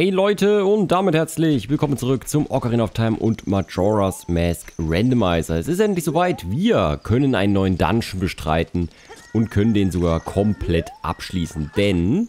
Hey Leute und damit herzlich willkommen zurück zum Ocarina of Time und Majora's Mask Randomizer. Es ist endlich soweit, wir können einen neuen Dungeon bestreiten und können den sogar komplett abschließen. Denn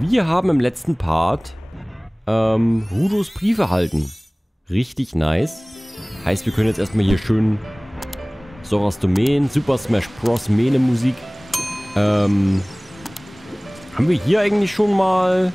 wir haben im letzten Part ähm, Rudos Brief erhalten. Richtig nice. Heißt, wir können jetzt erstmal hier schön Soras Domain, Super Smash Bros. Mene Musik. Ähm, haben wir hier eigentlich schon mal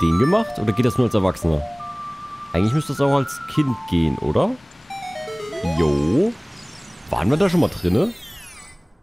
den gemacht? Oder geht das nur als Erwachsener? Eigentlich müsste das auch als Kind gehen, oder? Jo. Waren wir da schon mal drinne?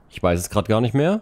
Ich weiß es gerade gar nicht mehr.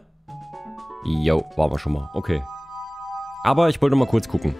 Jo, waren wir schon mal. Okay. Aber ich wollte mal kurz gucken.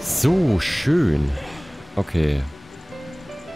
So, schön. Okay.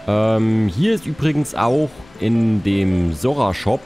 Ähm, hier ist übrigens auch in dem Sora-Shop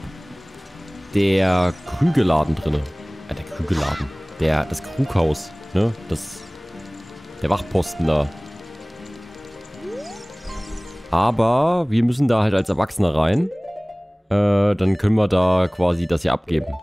der Krügeladen drinne. Äh, der Krügeladen. Der, das Krughaus. Ne? Das... Der Wachposten da. Aber wir müssen da halt als Erwachsener rein. Äh, dann können wir da quasi das hier abgeben.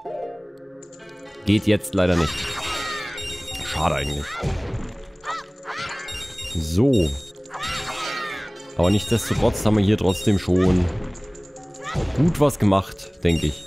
Geht jetzt leider nicht. Schade eigentlich. So. Aber nichtsdestotrotz haben wir hier trotzdem schon gut was gemacht, denke ich.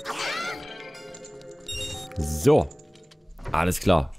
So. Alles klar.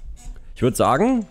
Ich würde sagen,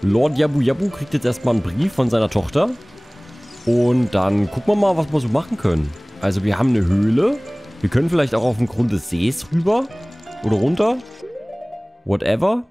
Lord Yabu Yabu kriegt jetzt erstmal einen Brief von seiner Tochter. Und dann gucken wir mal, was wir so machen können. Also wir haben eine Höhle. Wir können vielleicht auch auf den Grund des Sees rüber. Oder runter. Whatever.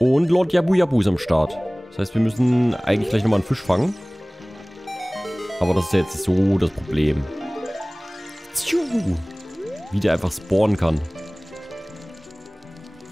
Und Lord Yabu Yabu ist am Start. Das heißt, wir müssen eigentlich gleich nochmal einen Fisch fangen. Aber das ist ja jetzt so das Problem. Wie der einfach spawnen kann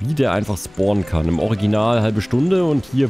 wie der einfach spawnen kann. Im Original halbe Stunde und hier...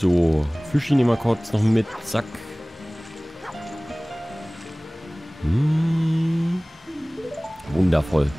So, Fischi nehmen wir kurz noch mit. Zack. Hm. Wundervoll.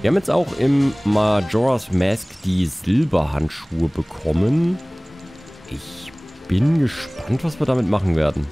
Wir haben jetzt auch im Majora's Mask die Silberhandschuhe bekommen. Ich bin gespannt, was wir damit machen werden.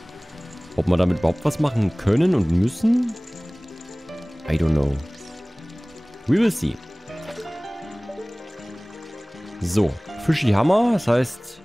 Ob wir damit überhaupt was machen können und müssen? I don't know. We will see. So, Fischi Hammer, das heißt,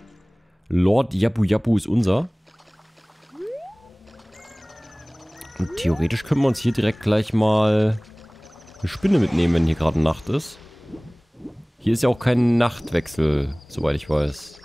Lord Yabu Yabu ist unser. Und theoretisch können wir uns hier direkt gleich mal eine Spinne mitnehmen, wenn hier gerade Nacht ist. Hier ist ja auch kein Nachtwechsel, soweit ich weiß.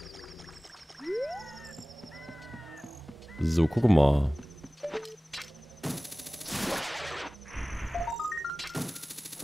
So, guck mal.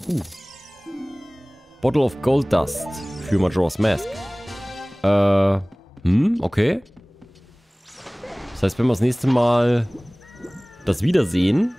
Uh. Bottle of Gold Dust für Majora's Mask. Äh, hm, okay. Das heißt, wenn wir das nächste Mal das wiedersehen,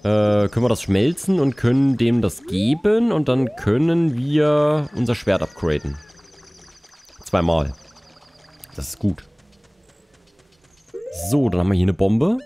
äh, können wir das schmelzen und können dem das geben und dann können wir unser Schwert upgraden. Zweimal. Das ist gut. So, dann haben wir hier eine Bombe.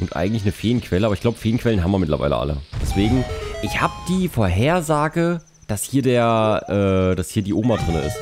Und eigentlich eine Feenquelle, aber ich glaube, Feenquellen haben wir mittlerweile alle. Deswegen, ich habe die Vorhersage, dass hier der, äh, dass hier die Oma drin ist.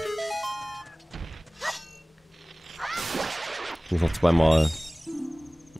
Ich muss noch zweimal.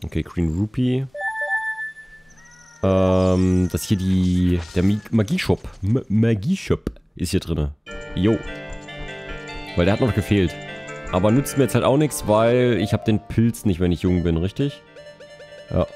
Okay, Green Rupee. Ähm, dass hier die, der Magieshop, Magieshop ist hier drin. Jo. Weil der hat noch gefehlt. Aber nützt mir jetzt halt auch nichts, weil ich habe den Pilz nicht, wenn ich jung bin, richtig? Ja.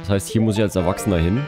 Das heißt, hier muss ich als Erwachsener hin.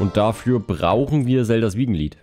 Und dafür brauchen wir Zeldas Wiegenlied.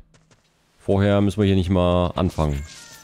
Vorher müssen wir hier nicht mal anfangen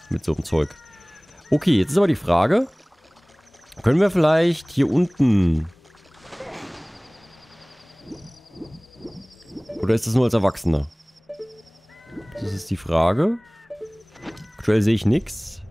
mit so einem Zeug. Okay, jetzt ist aber die Frage. Können wir vielleicht hier unten... Oder ist das nur als Erwachsener? Das ist die Frage. Aktuell sehe ich nichts.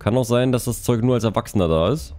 Kann auch sein, dass das Zeug nur als Erwachsener da ist.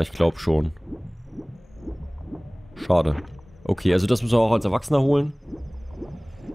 Ich glaube schon. Schade. Okay, also das müssen wir auch als Erwachsener holen.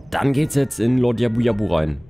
Dann geht's jetzt in Lord Yabu Yabu rein.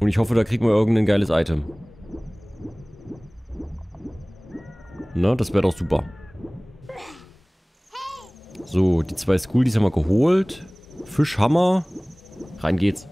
Und ich hoffe, da kriegen wir irgendein geiles Item. Ne, das wäre doch super. So, die zwei Schoolies haben wir geholt. Fischhammer. Rein geht's.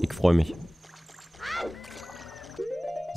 Ich freue mich.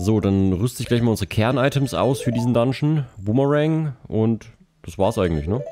So, dann rüste ich gleich mal unsere Kern-Items aus für diesen Dungeon. Boomerang und das war's eigentlich, ne?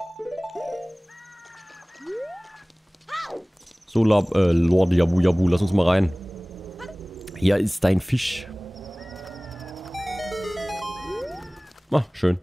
So, Lab, äh, Lord Yabu Yabu, lass uns mal rein. Hier ist dein Fisch. Ah, schön.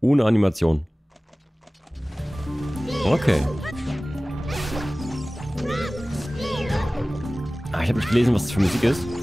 Ohne Animation. Okay. Ah, ich habe nicht gelesen, was das für Musik ist.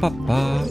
Papa.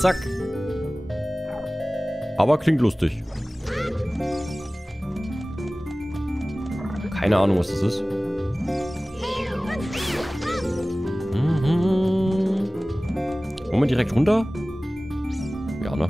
Zack. Aber klingt lustig. Keine Ahnung, was das ist. Mhm. Wollen wir direkt runter? Ja, ne?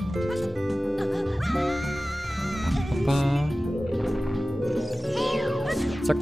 Zack.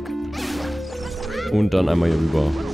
Und dann einmal hier rüber.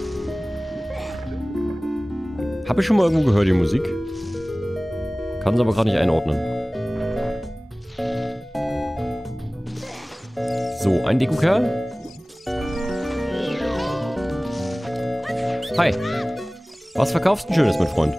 Habe ich schon mal irgendwo gehört, die Musik? Kann es aber gerade nicht einordnen. So, ein Deko-Kerl. Hi. Was verkaufst du Schönes, mein Freund?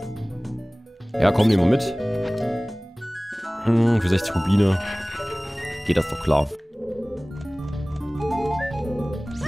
Ja, komm, nehmen wir mit. Hm, für 60 Rubine geht das doch klar.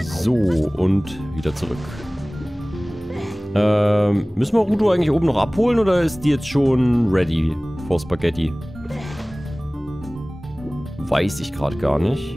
So, und wieder zurück. Ähm, müssen wir Rudo eigentlich oben noch abholen oder ist die jetzt schon ready for Spaghetti? Weiß ich gerade gar nicht.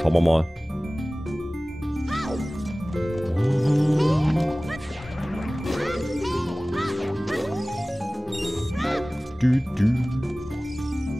Schauen wir mal.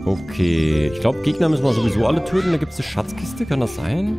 Okay, ich glaube Gegner müssen wir sowieso alle töten. Da gibt es eine Schatzkiste, kann das sein?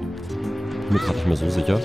Bin mir gerade nicht mehr so sicher.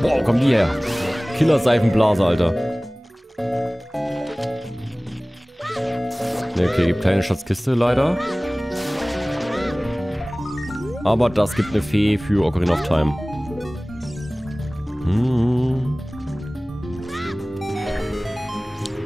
Boah, komm die her. Killer-Seifenblase, Alter. Ne, okay, gibt keine Schatzkiste leider. Aber das gibt eine Fee für Ocarina of Time. Hm.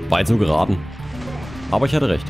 War jetzt nur geraten. Aber ich hatte recht.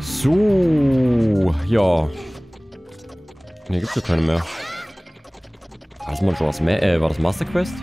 So, ja. Ne, gibt's ja keine mehr. War das, mal was mehr, äh, war das Master Quest?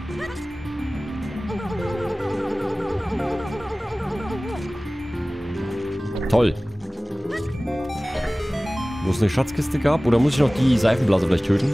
Toll wo es eine Schatzkiste gab. Oder muss ich noch die Seifenblase vielleicht töten?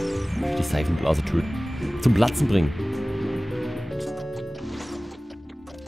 Die Seifenblase töten. Zum Platzen bringen.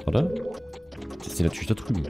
Oder? Das ist die natürlich da drüben.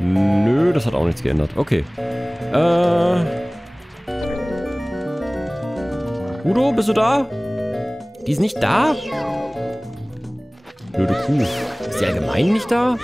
Nö, das hat auch nichts geändert. Okay. Äh... Udo, bist du da? Die ist nicht da? Blöde Kuh. Ist die allgemein nicht da?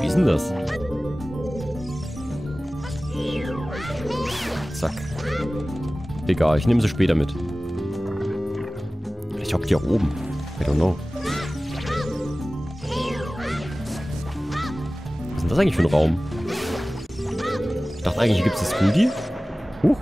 Wie ist denn das? Zack. Egal, ich nehme sie später mit. Vielleicht hockt die auch oben. I don't know. Was ist denn das eigentlich für ein Raum? Ich dachte eigentlich, hier gibt es das Goodie. Huch.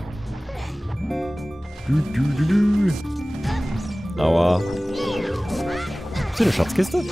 Du, du, du, du. Aber du eine Schatzkiste?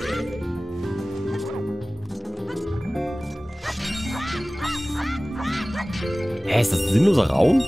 Hä, ist das ein sinnloser Raum?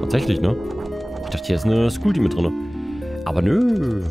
Tatsächlich, ne? Ich dachte, hier ist eine Skulti mit drin. Aber nö.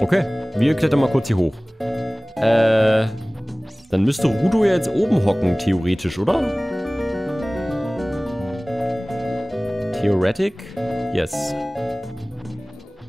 Okay, wir klettern mal kurz hier hoch. Äh, dann müsste Rudo ja jetzt oben hocken, theoretisch, oder? Theoretic? Yes.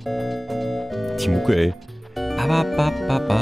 Die Mucke, ey. Ba, ba, ba, ba,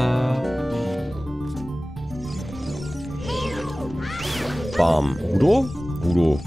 Bam. Udo? Udo.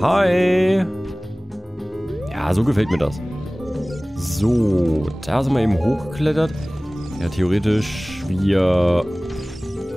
Hi. Ja, so gefällt mir das. So, da sind wir eben hochgeklettert. Ja, theoretisch, wir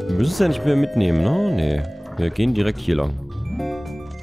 Wir müssen es ja nicht mehr mitnehmen, ne? Nee. Wir gehen direkt hier lang.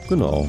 Genau.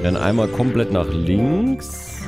Wir rennen einmal komplett nach links.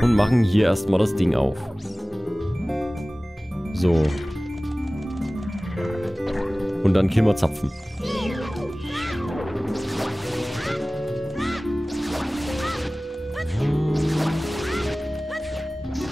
Und machen hier erstmal das Ding auf. So. Und dann killen wir Zapfen.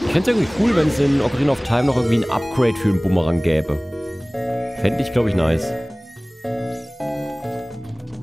Ich fände es irgendwie cool, wenn es in Ocarina of Time noch irgendwie ein Upgrade für einen Bumerang gäbe. Fände ich, glaube ich, nice.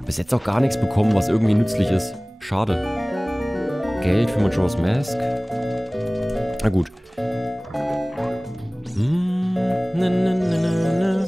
Bis jetzt auch gar nichts bekommen, was irgendwie nützlich ist. Schade. Geld für Majora's Mask. Na gut. Hm, ne, ne, ne.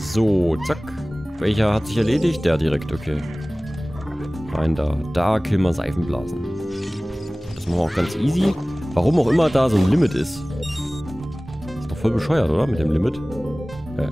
So, zack. Welcher hat sich erledigt? Der direkt, okay. Rein da. Da killen wir Seifenblasen. Das machen wir auch ganz easy. Warum auch immer da so ein Limit ist. Ist doch voll bescheuert, oder? Mit dem Limit. Ja.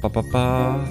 Ba, ba, ba.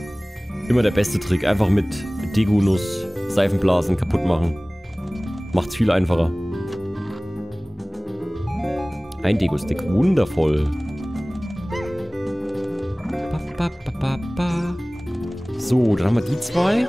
Immer der beste Trick. Einfach mit Degunus Seifenblasen kaputt machen. Macht's viel einfacher. Ein Dego-Stick. Wundervoll. So, dann haben wir die zwei.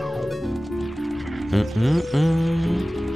Mm -mm -mm.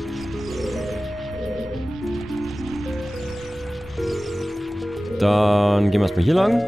Dann gehen wir erstmal hier lang.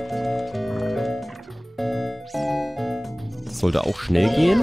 Sollte auch schnell gehen.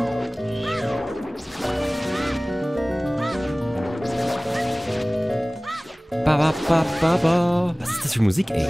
Ba, ba, ba, ba, ba. Was ist das für Musik, ey?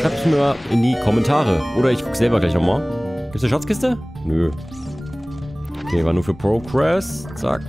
Schreibt es mir mal in die Kommentare. Oder ich gucke selber gleich nochmal. Gibt es eine Schatzkiste? Nö. Okay, war nur für Progress. Zack.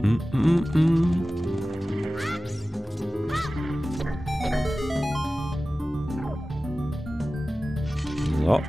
Mm, mm, mm. So.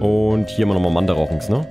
Und hier haben wir nochmal Mandarauchens, ne?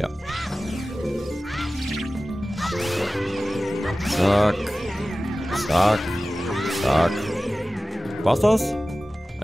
Ja. Zack. Zack. Zack. War's das?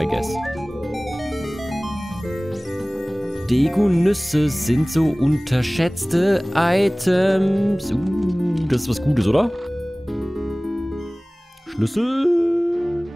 I guess. Dego-Nüsse sind so unterschätzte Items. Uh, das ist was Gutes, oder? Schlüssel.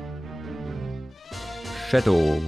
Shadow.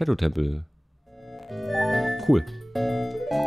Shadow-Tempel. Cool.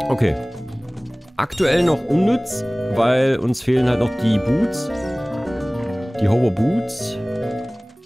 Okay. Aktuell noch unnütz, weil uns fehlen halt noch die Boots. Die Hover Boots.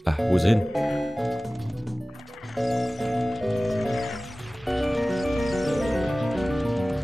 Ah, wo hin?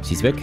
Sie ist weg.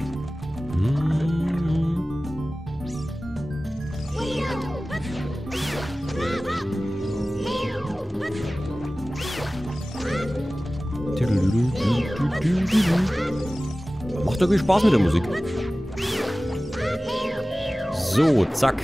Macht irgendwie Spaß mit der Musik. So, zack.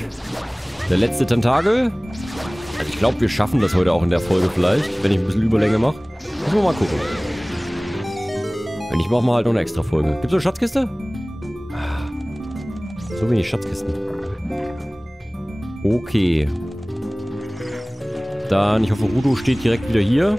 Der letzte Tentakel. Also ich glaube, wir schaffen das heute auch in der Folge vielleicht, wenn ich ein bisschen Überlänge mache. Müssen wir mal gucken. Wenn nicht, machen wir halt noch eine extra Folge. Gibt es eine Schatzkiste? So wenig Schatzkisten. Okay. Dann, ich hoffe, Rudo steht direkt wieder hier.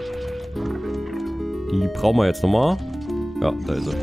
Die brauchen wir jetzt nochmal. Ja, da ist er.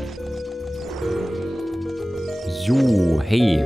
So, hey.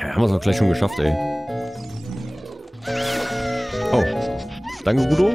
Ja, haben wir es auch gleich schon geschafft, ey. Oh. Danke, Rudo.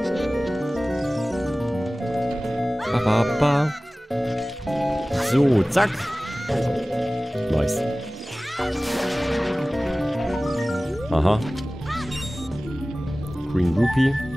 Ba, ba, ba. So, zack. Nice. Aha. Green Rupee.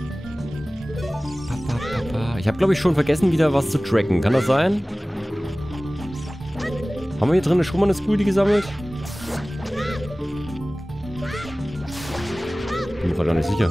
Ich habe, glaube ich, schon vergessen, wieder was zu tracken. Kann das sein? Haben wir hier drin schon mal eine Spoolie gesammelt? Bin mir gar nicht sicher.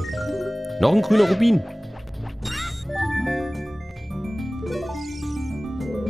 Noch ein grüner Rubin.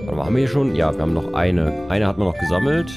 Warte mal, haben wir hier schon? Ja, wir haben noch eine. Eine hat man noch gesammelt.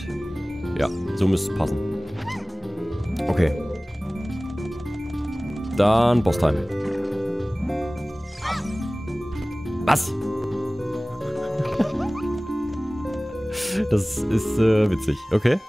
Ja, so müsste es passen. Okay. Dann Boss-Time. Was? das ist äh, witzig. Okay.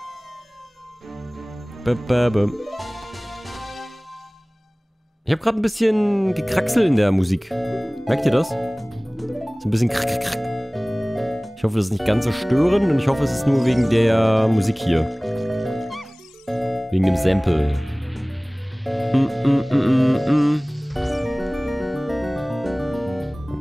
Ich habe gerade ein bisschen gekraxel in der Musik. Merkt ihr das? So ein bisschen krack, krack, krack. hoffe, das ist nicht ganz so störend und ich hoffe, es ist nur wegen der Musik hier. Wegen dem Sample. Mm, mm, mm,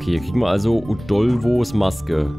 okay, hier kriegen wir also Udolvos Maske.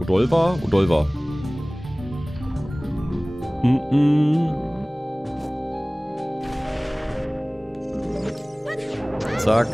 Udolva? Udolva. Zack.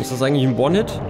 Ist das eigentlich ein One-Hit?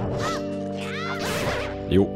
Jo.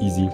Easy.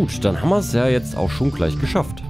Gut, dann haben wir es ja jetzt auch schon gleich geschafft.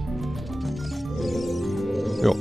Ja.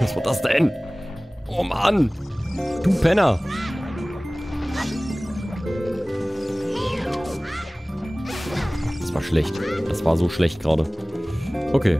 Was war das denn? Oh Mann! Du Penner! Das war schlecht. Das war so schlecht gerade. Okay.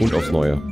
Und aufs Neue.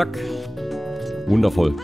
Zack. Wundervoll.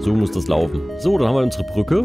So muss das laufen. So, dann haben wir unsere Brücke.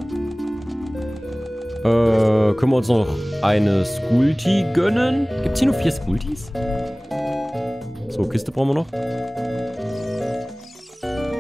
Äh, können wir uns noch eine Skulti gönnen? Gibt es hier nur vier Skultis? So, Kiste brauchen wir noch.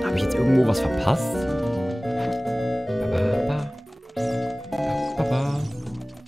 Habe ich jetzt irgendwo was verpasst?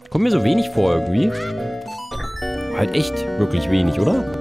Kommt mir so wenig vor irgendwie. Halt echt wirklich wenig, oder?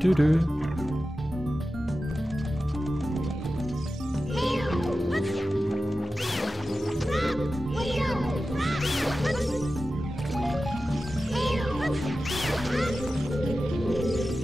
Du, du,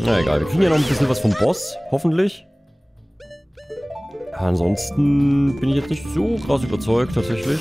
Na egal, wir kriegen ja noch ein bisschen was vom Boss, hoffentlich. ansonsten bin ich jetzt nicht so krass überzeugt, tatsächlich.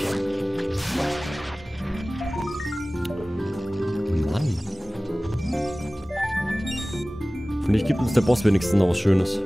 Vielleicht gibt uns der Boss wenigstens noch was Schönes.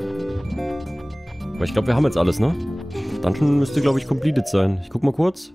Aber ich glaube, wir haben jetzt alles, ne? Dungeon müsste, glaube ich, completed sein. Ich guck mal kurz.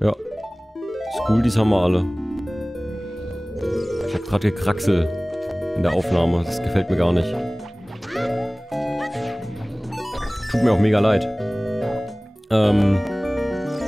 Ja. School, haben wir alle habe gerade gekraxel in der Aufnahme. Das gefällt mir gar nicht. Tut mir auch mega leid. Ähm,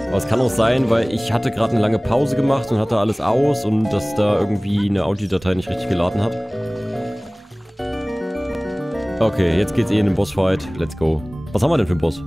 aber es kann auch sein, weil ich hatte gerade eine lange Pause gemacht und hatte alles aus und dass da irgendwie eine Audiodatei nicht richtig geladen hat. Okay, jetzt geht's eh in den Bossfight. Let's go. Was haben wir denn für einen Boss?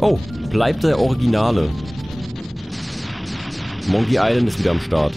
Oh, bleibt der Originale. Monkey Island ist wieder am Start.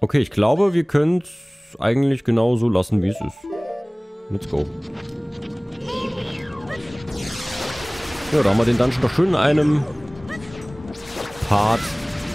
Okay, ich glaube, wir können es eigentlich genauso lassen, wie es ist. Let's go. Ja, da haben wir den Dungeon doch schön in einem Part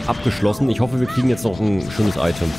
abgeschlossen. Ich hoffe, wir kriegen jetzt noch ein schönes Item.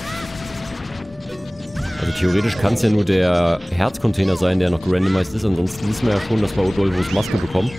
Also theoretisch kann es ja nur der Herzcontainer sein, der noch gerandomized ist. Ansonsten wissen wir ja schon, dass wir Odolvos Maske bekommen.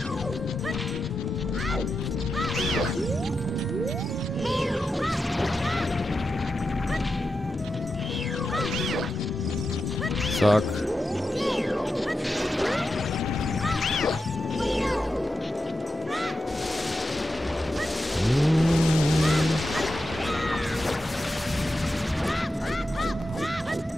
Zack.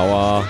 Aua.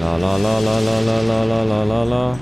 La la la la la la la la la la.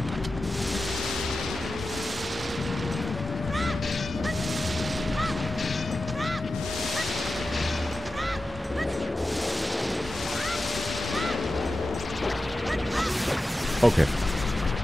Okay.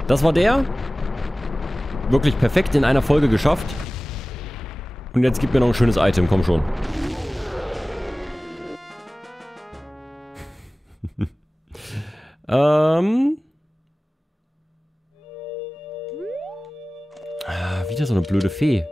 Das war der. Wirklich perfekt in einer Folge geschafft. Und jetzt gib mir noch ein schönes Item, komm schon. ähm. Ah, wieder so eine blöde Fee.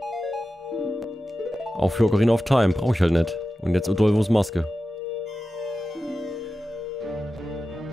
Auch für Ocarina of Time. Brauche ich halt nicht. Und jetzt Udolvos Maske.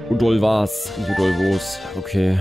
Udol war's. Nicht Udolvos. Okay.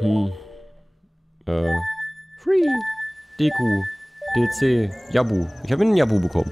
Hm. Äh. Free. Deku. DC. Yabu. Ich habe einen Yabu bekommen.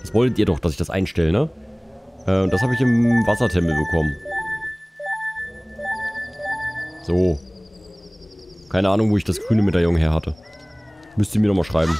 Das wolltet ihr doch, dass ich das einstelle, ne? Äh, das habe ich im Wassertempel bekommen. So. Keine Ahnung, wo ich das grüne Medaillon her hatte. Müsst ihr mir nochmal schreiben.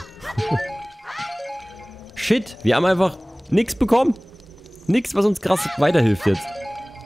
Shit, wir haben einfach nichts bekommen. Nix, was uns krass weiterhilft jetzt.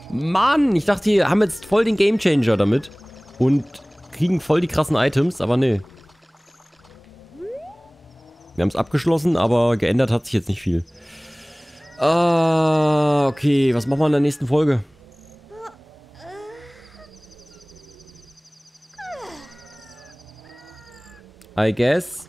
Mann, ich dachte, wir haben jetzt voll den Gamechanger damit. Und kriegen voll die krassen Items, aber nee. Wir haben es abgeschlossen, aber geändert hat sich jetzt nicht viel. Ah, okay. Was machen wir in der nächsten Folge? I guess.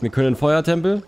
Wir können in Feuertempel.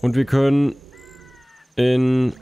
Und wir können in...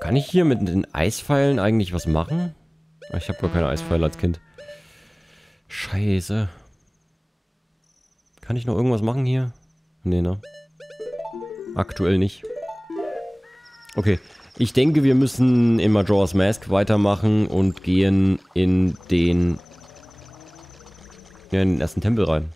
Kann ich hier mit den Eispfeilen eigentlich was machen? Ich habe gar keine Eispfeile als Kind. Scheiße. Kann ich noch irgendwas machen hier? Nee, ne? Aktuell nicht. Okay. Ich denke, wir müssen in Majora's Mask weitermachen und gehen in den... Ja, in den ersten Tempel rein.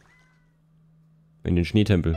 In den Schneetempel.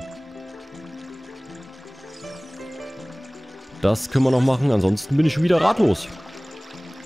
Das können wir noch machen, ansonsten bin ich schon wieder ratlos.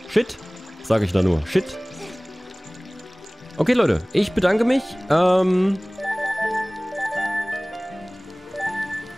Shit, sage ich da nur. Shit. Okay, Leute, ich bedanke mich. Ähm...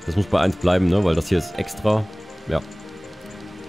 Das muss bei 1 bleiben, ne? Weil das hier ist extra. Ja.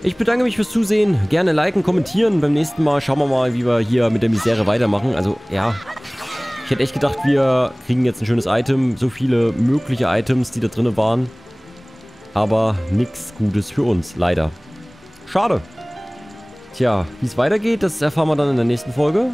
Ich bedanke mich fürs Zusehen. Gerne liken, kommentieren. Beim nächsten Mal schauen wir mal, wie wir hier mit der Misere weitermachen. Also, ja. Ich hätte echt gedacht, wir kriegen jetzt ein schönes Item. So viele mögliche Items, die da drin waren. Aber nichts Gutes für uns, leider. Schade. Tja, wie es weitergeht, das erfahren wir dann in der nächsten Folge.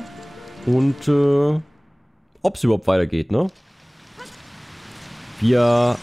Und, äh, ob es überhaupt weitergeht, ne? Wir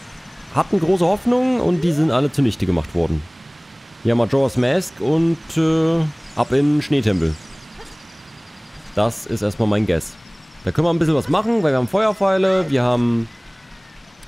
hatten große Hoffnungen und die sind alle zunichte gemacht worden. Hier Majora's Mask und äh, ab in Schneetempel. Das ist erstmal mein Guess. Da können wir ein bisschen was machen, weil wir haben Feuerpfeile, wir haben...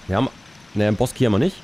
Wir haben... Ne, einen Boski haben wir nicht.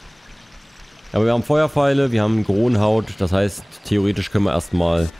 Aber wir haben Feuerpfeile, wir haben Gronhaut, das heißt, theoretisch können wir erstmal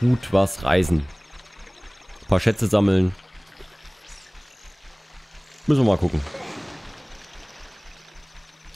gut was reisen. Ein paar Schätze sammeln. Müssen wir mal gucken.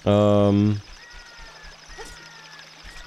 Ähm...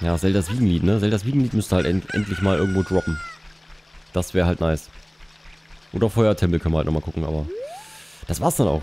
Ja, Zeldas Wiegenlied, ne? Zeldas Wiegenlied müsste halt end endlich mal irgendwo droppen. Das wäre halt nice. Oder Feuertempel können wir halt nochmal gucken, aber... Das war's dann auch.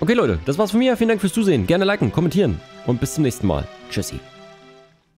Okay, Leute, das war's von mir. Vielen Dank fürs Zusehen. Gerne liken, kommentieren und bis zum nächsten Mal. Tschüssi.